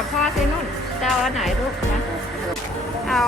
กับพ่อสินุ่นจะเอาอันไหนลูกนะเอา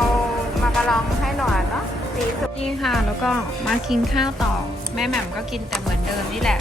มากระลองให้หน่อยเนาะสีสุดนี่ค่ะแล้วก็มากินข้าวต่อ แม่แหม่มก็กินแต่เหมือนเดิมนี่แหละ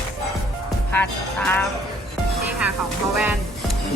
ผัดตามนี่ค่ะของพ่อแว่น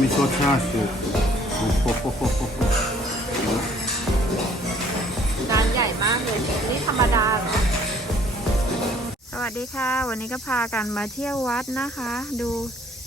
มีโซชาสูจานใหญ่มากเลยนี่ธรรมดาเหรอสวัสดีค่ะ วันนี้ก็พากันมาเที่ยววัดนะคะ ดู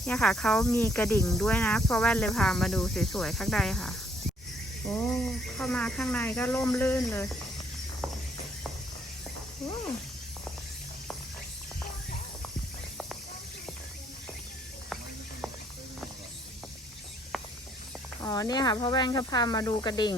เนี่ยค่ะเขามีกระดิ่งด้วยนะเพราะแว่นเลยพามาดูสวยๆข้างในค่ะ โอ้เข้ามาข้างในก็ร่มรื่นเลยอ้อ๋อเนี่ยค่ะพ่อแว่นเขาพามาดูกระดิ่ง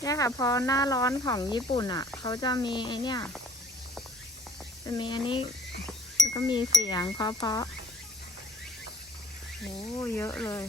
เนี่ยค่ะพอหน้าร้อนของญี่ปุ่นอะเขาจะมีไอเนี่ย จะมีอันนี้ แล้วก็มีเสียงเพราะเพราะๆโอ้เยอะเลย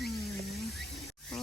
อืมโอ้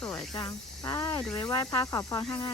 สวยจังไปเดี๋ยวไปไหว้พระขอพรข้างใน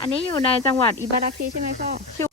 อันนี้อยู่ในจังหวัดอิบาราคิใช่ไหมพ่อชื่อ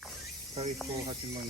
最高8万円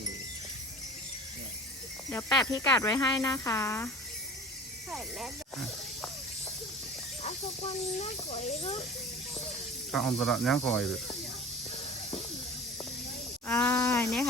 เดี๋ยวแปะพิกัดไว้ให้นะคะ あそこに猫いる。あ本当だにゃんこがいる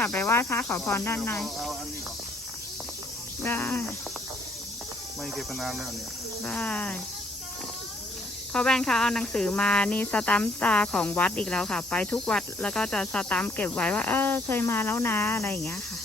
ค่ะไปไหว้พระขอพรด้านในเอาอันนี้ก่อนได้ไม่เก็บไปนานแล้วเนี่ยได้พอแบงค์คะเอาหนังสือมานี่สตัมป์ตาของวัดอีกแล้วค่ะ ไปทุกวัดแล้วก็จะสตัมป์เก็บไว้ว่า เออ เคยมาแล้วนะอะไรอย่างเงี้ยค่ะ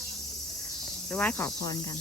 ไปไหว้ขอพรกัน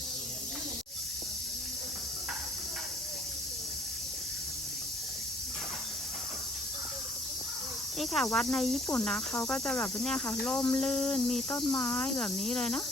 นี่ค่ะวัดในญี่ปุ่นนะเขาก็จะแบบเนี่ยค่ะร่มลื่นมีต้นไม้แบบนี้เลยนะ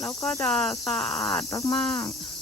แล้วก็จะสะอาดมากๆ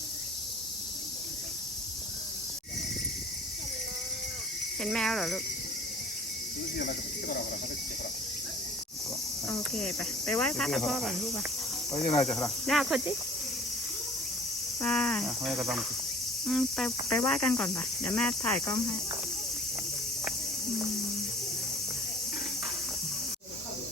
เห็นแมวเหรอลูก โอเค ไป ไปไหว้พระกับพ่อก่อนลูกไะไปยังไงจ้ะครับน่าคนจิไปแม่ก็ต้องไปไปไหว้กันก่อนไปเดี๋ยวแม่ถ่ายกล้องให้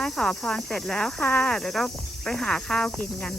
ว้ขอพรเสร็จแล้วค่ะ เดี๋ยวก็ไปหาข้าวกินกัน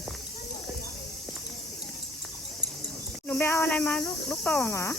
หนูไปเอาอะไรมาลูกลูกโป่งเหรอ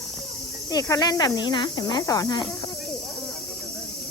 นี่เขาเล่นแบบนี้นะเดี๋ยวแม่สอนให้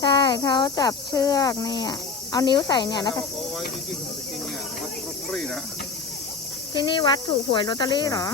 ใช่เขาจับเชือกเนี่ย เอานิ้วใส่เนี่ยนะคะ ที่นี่วัดถูกหวยลอตเตอรี่เหรอ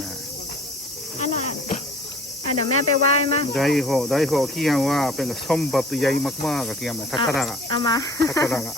อันน่ะอะเดี๋ยวแม่ไปไหว้มั้งได้โอได้โหขี้ยงว่าเป็นส้มแบบใหญ่มากๆกับเทียมทักกระด่ะเอามาทักกะดังอะ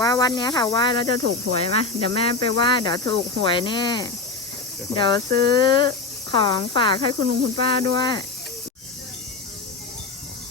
ว่าวันนี้ค่ะว่าแล้วจะถูกหวยไหมเดี๋ยวแม่ไปว่าเดี๋ยวถูกหวยแน่เดี๋ยวซื้อของฝากให้คุณลุงคุณป้าด้วย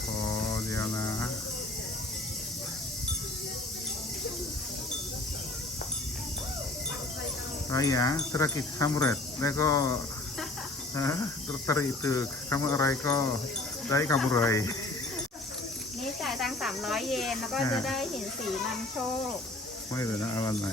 พอเดียวนะอะไรอย่างธุรกิจสำเร็จแล้วก็ฮะตรีตึกทำอะไรก็ได้กำไรี้จ่ายตังสามร้อยเยน แล้วก็จะได้หินสีนำโชค ไม่เลยนะเอาวันไหน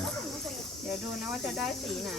เดี๋ยวดูนะว่าจะได้สีไหน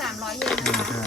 สามร้อยเยนนะไคะ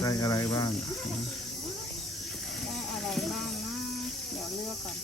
ได้อะไรบ้างได้อะไรบ้างนะเดี๋ยวเลือกก่อน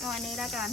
เอาอันนี้แล้วกัน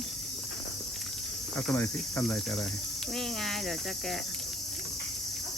เอาตัวไหนสิทำอะไรจะอะไร นี่ไงเดี๋ยวจะแกะ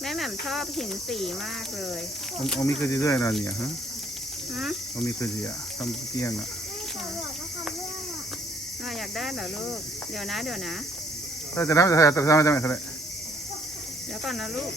แม่แหม่มชอบหินสีมากเลย おおみくじどうやなんやん หืม おみくじや三匹やが เราอยากได้เหรอลูก เดี๋ยวนะ เดี๋ยวนะ それじゃダメだそれやったらダメダメそれ เดี๋ยวก่อนนะลูก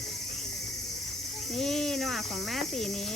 นี่หน่ะของแม่สีนี้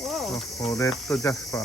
โอ้ おレッドジャスパ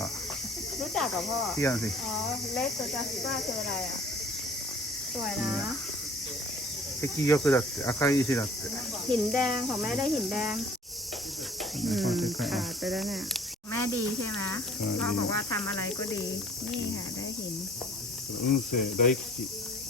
รู้จักกับพ่อ ーキアンシ อ๋อ เลสตัวจัสป้าคืออะไรอ่ะ สวยนะ 碧玉だって赤い石だって หินแดงของแม่ได้หินแดง อืม この世界 ขาดไปแล้วเนี่ย แม่ดีใช่ไหม อืม พ่อบอกว่าทำอะไรก็ดี นี่ค่ะ ได้หิน 運勢大吉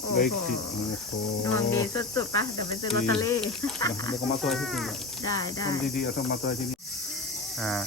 โอ้ 大 โห 吉もうこ ดวงดีสุดๆปะเดี๋ยวไปซื้อลอตเตอรี่ うでこまとわせてんだ ได้ได้ コンビニあとまとわせてはい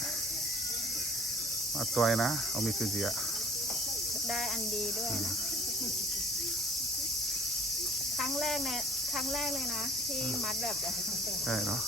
あとはやなおみくじや อ ได้อันดีด้วยนะ ครั้งแรกใน ครั้งแรกเลยนะ ที่มัดแบบเนี้ย ใช่เนาะ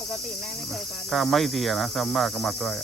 ปกติแม่ไม่เคยมัด ถ้าไม่ดีอะนะถ้ามากก็มาตัวไอ้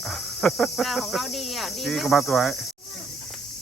แต่ของเราดีอ่ะ ดี ดี ไหม ก็มาตัวไอ้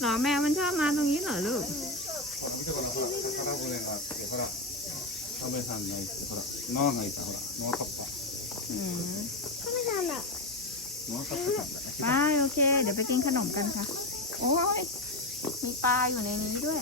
หรอแมวมันชอบมาตรงนี้เหรอลูก อืม カメさんだ ไปโอเค เดี๋ยวไปกินขนมกันค่ะ โอ้ย มีปลาอยู่ในนี้ด้วย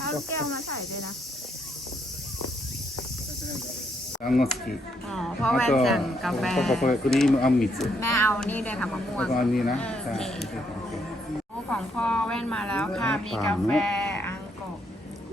เอาลูกแก้วมาใส่ด้วยนะ 団子好き อ๋อเพราะแว่นสั่งกาแฟ こここれクリームあんみつ แม่เอานี่ด้วยค่ะมะม่ว こ ง こあんにな เออ はい โอ้ของพ่อแว่นมาแล้วค่ะ มีกาแฟอังโกะ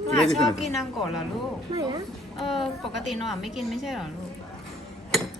หนูชอบกินอังโกะเหรอลูก 前な เออ ปกติหนูอ่ะไม่กินไม่ใช่เหรอลูก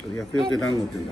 薬よけ団子って言うんだ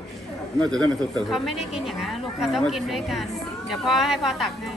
まあじゃあダメ取ったら เขาไม่ได้กินอย่างนั้นลูกเขาต้องกินด้วยกัน เดี๋ยวพ่อให้พ่อตักให้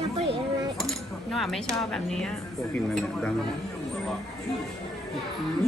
やっぱりいらない ห น้องอะไม่ชอบแบบนี้อะกกินอะรเนี่ยดังมากอื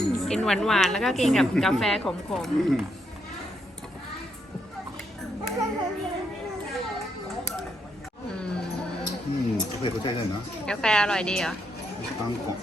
มกินหวานๆแล้วก็กินกับกาแฟขมอืมๆอืมอืเผ็ก็ใช้ได้นะกาแฟอร่อยดีเหรอตังกอก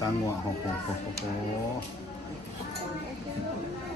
ตังหวะหอกหอกหอกหออก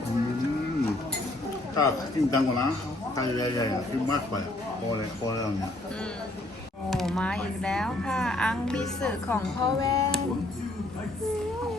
อืมถ้ากินตังกว่นะถ้าใหญ่ๆอ่มมากกว่าพอเลยพอแล้วเนี่ยอืม าอีกแล้วค่ะ อังบิสึของพ่อแว่นโอ้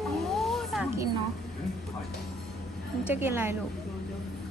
น่ากินเนาะหนูจะกินอะไรลูก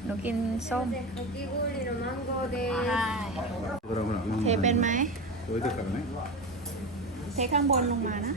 หนูกินส้ม ใช่ ほらほら เทเป็นไหม これだからね เทข้างบนลงมานะ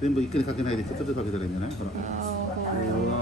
全部一気にかけないでちょっとずつかけたらいいんじゃないほら โอ้โห うわ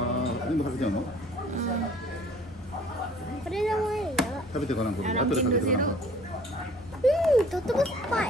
ー全部かけちゃうのอืม これでもいいよ食べてごらんこれ後でかけてごらん うんとっても酸っぱい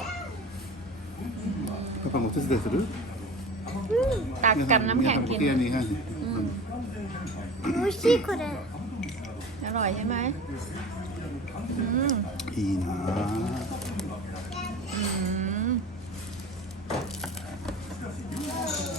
パパもお手伝いする ตักกับน้ำแข็งกิน 皆さん僕やにはい美味しいこれ อร่อยใช่ไหมอืม いいなぁ อืม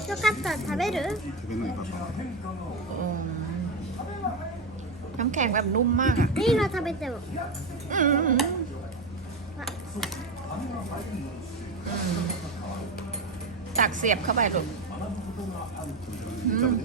よかったら食べる食べないパパ อืมน้ำแข็งแบบนุ่มมากอ่ะ いいの食べても อืมอืม ตักเสียบเข้าไปลูก 食べて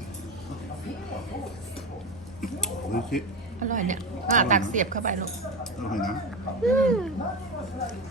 おいしい อร่อยเนี่ยอ่ะตักเสียบเข้าไปลูก おいしいなうん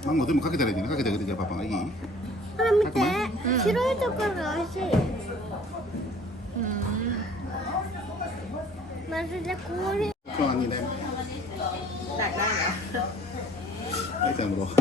マンゴー全部かけたらいいんじゃないかけてあげてじゃあパパがいいほら見てうん白いところが美味しい อืม まるで氷今日は2台 ตักได้เหรอ はいちゃんどうク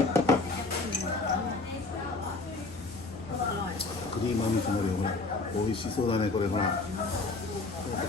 リームあんみつもあるよほら美味しそうだねこれほら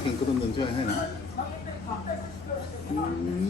ケンクどんどんちょいはいなうーん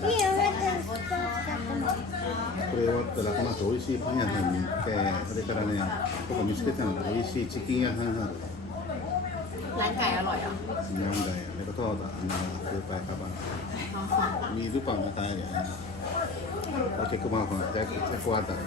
いいよめてスポーツだったこれ終わったらこの後美味しいパン屋さんに行ってそれからねここ見つけたのが美味しいチキン屋さんがある ร้านไก่อร่อยเหรอ なんだよแล้วก็ทอดอ่ะอันนั้นスーパーカバンมีรูปปังมาตายเลยนะ โอเคก็มาของแจ็คแจ็ควาตัด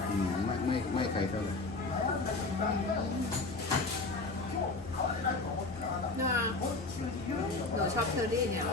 ไม่ไม่ไม่ไข่เท่าไหร่น่าหนูชอบเชอรี่เนี่ย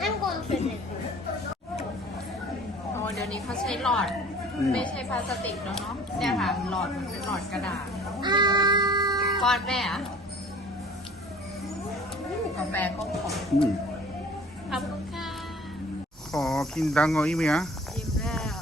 นั่งกนเป็นโอ้เดี๋ยวนี้เขาใช้หลอด ไม่ใช่พลาสติกแล้วเนาะเนี่ยค่ะหลอดหลอดกระดาษก้อนแม่อะ กาแฟก็ขมうんขอบคุณค่ะขอกินดังโงอีเมียยิ้มแล้ว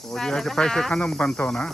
โอ้ยจะไปเซขนมปันโตนะ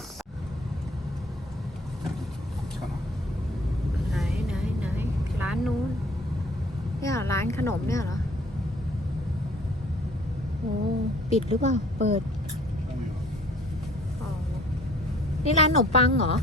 ไหนไหนไหนร้านนู้นเนี่ยร้านขนมเนี่ยเหรอโอ้ปิดหรือเปล่า เปิดอ๋อนี่ร้านขนมปังเหรอ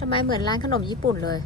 ทำไมเหมือนร้านขนมญี่ปุ่นเลย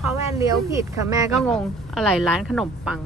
เพราะแว่นเลี้ยวผิดค่ะแม่ก็งง อะไรร้านขนมปัง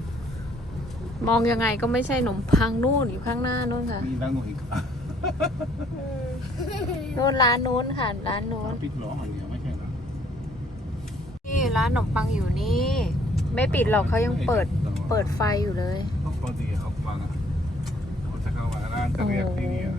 มองยังไงก็ไม่ใช่ขนมปังนู่นอยู่ข้างหน้านู่นค่ะ มีดังโงอีกอะนู่นร้านนู้นค่ะ ร้านนู้น ปิดหรออันเดียวไม่ใช่เหรอนี่ร้านขนมปังอยู่นี่ ไม่ปิดหรอกเขายังเปิด เปิดไฟอยู่เลยปกติเขาปังอะเขาจะเข้ามาร้านจะเรียกที่นี่อะ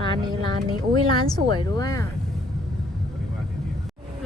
ร้านนี้ร้านนี้ อุ้ยร้านสวยด้วยอะบริวารที่นี่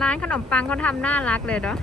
ร้านขนมปังเขาทำน่ารักเลยเนาะ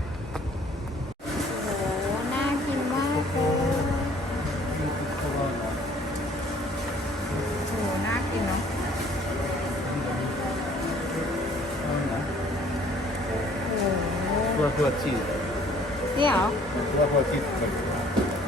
โอ้โห น่ากินมากเลยโอ้โห น่ากินเนาะ โอ้ 같이 เนี่ยเหรอ 후라파 치즈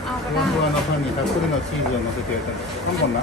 เอาก็ได้ 후라파 판이 닭소리나 치즈 넣어서 돼야 된다 한 번만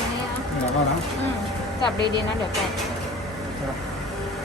อันนี้อะ 나가 나? อืมจับดีๆนะเดี๋ยวแตก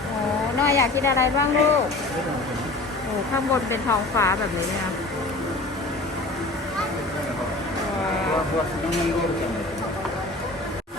โอ้หน้อยอยากกินอะไรบ้างลูก โอ้ข้างบนเป็นท้องฟ้าแบบนี้นะ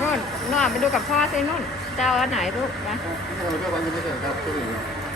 นุ่นน้อยไปดูกับพ่อสินุ่น เจ้าอันไหนลูกนะ 이거 얼마 만들면 닭소리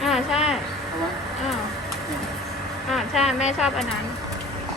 อ่าใช่ อาไหม อ่าอ่าใช่แม่ชอบอันนั้น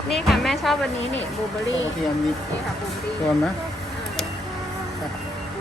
นี่ค่ะแม่ชอบอันนี้นี่บลูเบอร์รี่ お手紙に นี่ค่ะบลูเบอร์รี่ 座んな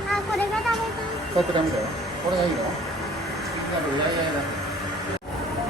あこれが食べたいこうやってダメだよこれがいいのじゃあこれやいやいだ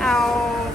เอา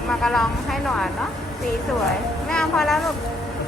มากระลองให้หน่อยเนาะสีสวยไม่เอาพอแล้วลูก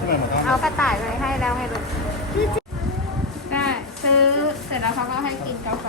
1枚も เอา ダメ กระต่ายไปให้แล้วไงลูกได้ซื้อเสร็จแล้วเขาก็ให้กินกาแฟ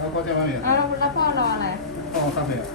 แล้วพ่อจะมาเหรอเอาแล้วแล้วพ่อรออะไรพ่อทำแหรอ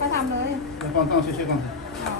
ก็ทำเลยแล้วพ่อต้องช่วยๆกันเอา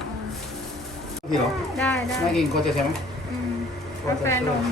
ที่เหรอได้ได้นั่งกินโคจะใช่ไหมอืมกาแฟนม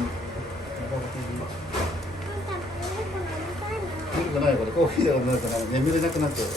นี่ก็ได้กว่าโคฟี่เดิมเลยก็ได้ยังไม่ได้นักนักเจอ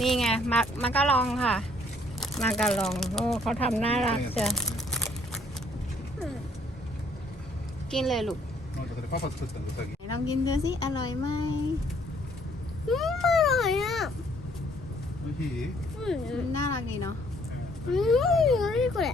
นี่ไงมามาก็ลองค่ะ มาก็ลองโอ้เขาทำน่ารักจ้ะกินเลยลูก 어, 그래 파파 스타트 못하 기. องกินดูสิ อร่อยไหม うんอร่อยอ่ะ 美味しい อืม น่ารักดีเนาะ อืม何これ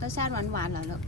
รสชาติหวานหวานๆเหรอลูก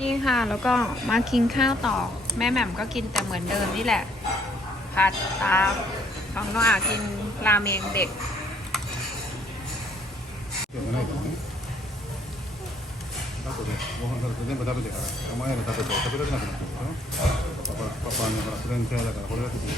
นี่ค่ะ แล้วก็มากินข้าวต่อ แม่แหม่มก็กินแต่เหมือนเดิมนี่แหละ ผัดตามของน้องอากินราเมงเด็ก 今日もないからね あとでご飯食べて全部食べてから甘いの食べて食べられなくなっちゃうからパパパパのほらフレンチャーだからこれだけでいい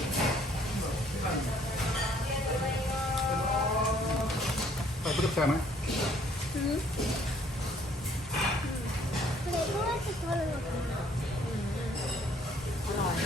パプリカない これどうやって取るのかな อร่อย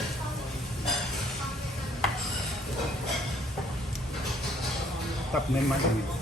ตับเน้นไหมตรงนี้อื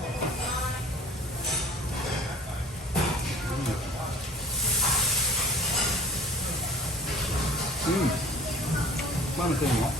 บ้านมันเป็นอย่างนี้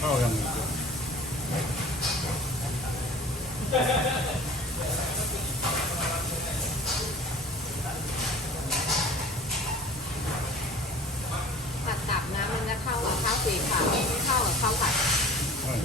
ข้าวยังมีอยู่ ผัดตับนะมันจะเข้ากับข้าวสีขาวไม่เข้ากับข้าวผัดはい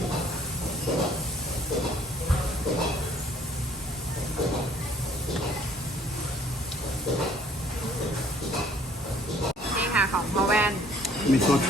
นี่ค่ะของพ่อแว่น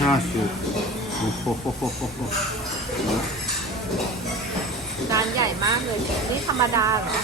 ห้าสิบโอ้โหจานใหญ่มากเลย นี่ธรรมดาเหรอ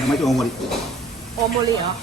ทำไมจะโอมวันโอโมริเหรอ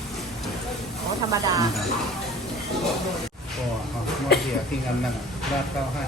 โอธรรมดาก็เอาหม้อเสียทิ้งอันนั่งราดเก้าห้า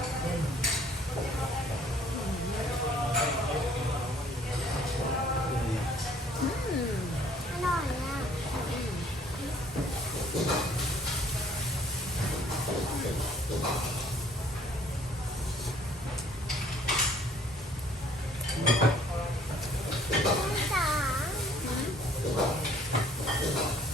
จ๋า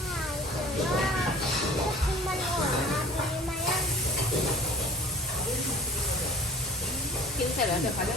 หายเจอว่าจะกินมันออกมาดีไหมอะกินเสร็จแล้วเดี๋ยวเขาจะ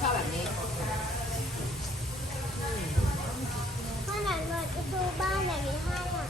ชอบแบบนี้ ขนาดเราจะซื้อบ้านอย่างนี้ให้อ่ะ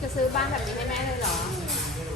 จะซื้อบ้านแบบนี้ให้แม่เลยเหรอ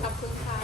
ขอบคุณค่ะ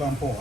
バンポーは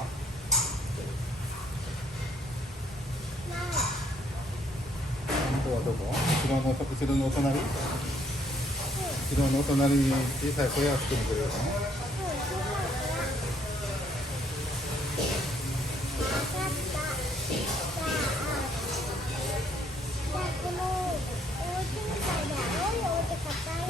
ไม่ こはどこ後ろの後ろのお隣後ろのお隣に小さい小屋作ってくれるの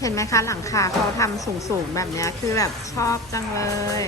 เห็นไหมคะหลังคาเขาทำสูงๆแบบนี้คือแบบชอบจังเลย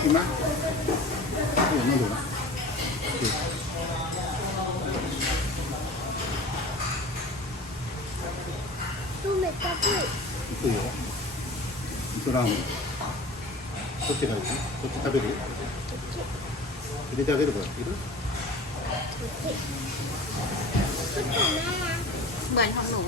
กินไหมไม่หลงไม่หลง ちゃ熱いいいよ味噌ラーメンどっちがいいどっち食べる入れてあげるからいる เหมือนของหนู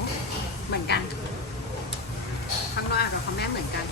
เหมือนกันข้างนอกกับของแม่เหมือนกัน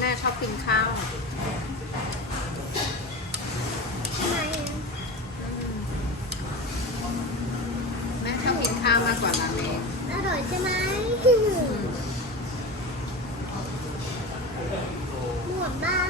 แม่ชอบกินข้าว ร่อยใช่ไหมหมวดบ้าง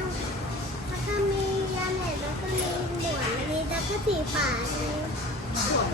แล้วก็มียาเห็ดแล้วก็มีหมวดอันนี้แล้วก็สีฟ้านี่ชอบ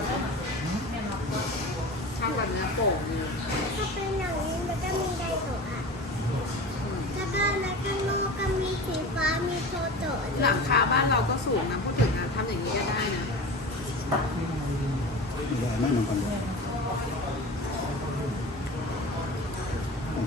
แบบเนื้อโป่งอยู่ถ้าเป็นอย่างนี้แล้วก็มีไดโซะอะแล้วก็แล้วข้างนอกก็มีสีฟ้ามีโทโตะหลังคาบ้านเราก็สูงนะพูดถึงนะทำอย่างนี้ก็ได้นะ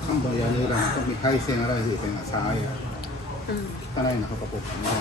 ต้องบริยานุรังต้องมีไข้เสียงอะไรสิเป็นอาช้ายอะไรนะเขาประกบกันี่ย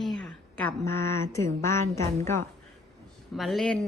นี่ค่ะ กลับมาถึงบ้านกันก็มาเล่น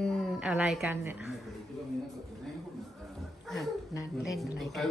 อะไรกันเนี่ยนั่นเล่นอะไรกัน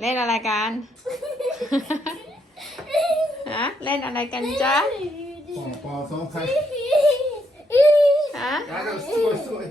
เล่นอะไรกัน ฮะ เล่นอะไรกันจ๊ะ ポンポンその海 ฮะ あでもすごいすごい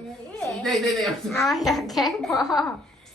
痛い痛い痛いやめて น้อยอยากแกล้งพ่อ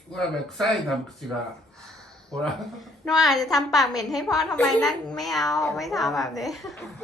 ほら臭いな口がほら น้อยอาจจะทำปากเหม็นให้พ่อทำไมนั่นไม่เอาไม่ทำแบบนี้ 口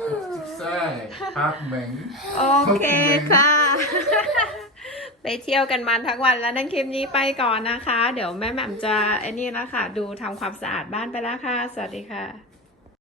臭いハーフメン โอเคค่ะ ไปเที่ยวกันมาทั้งวันแล้วนั่นคลิปนี้ไปก่อนนะคะ เดี๋ยวแม่แหม่มจะไอ้นี่แล้วค่ะ ดูทำความสะอาดบ้านไปแล้วค่ะ สวัสดีค่ะ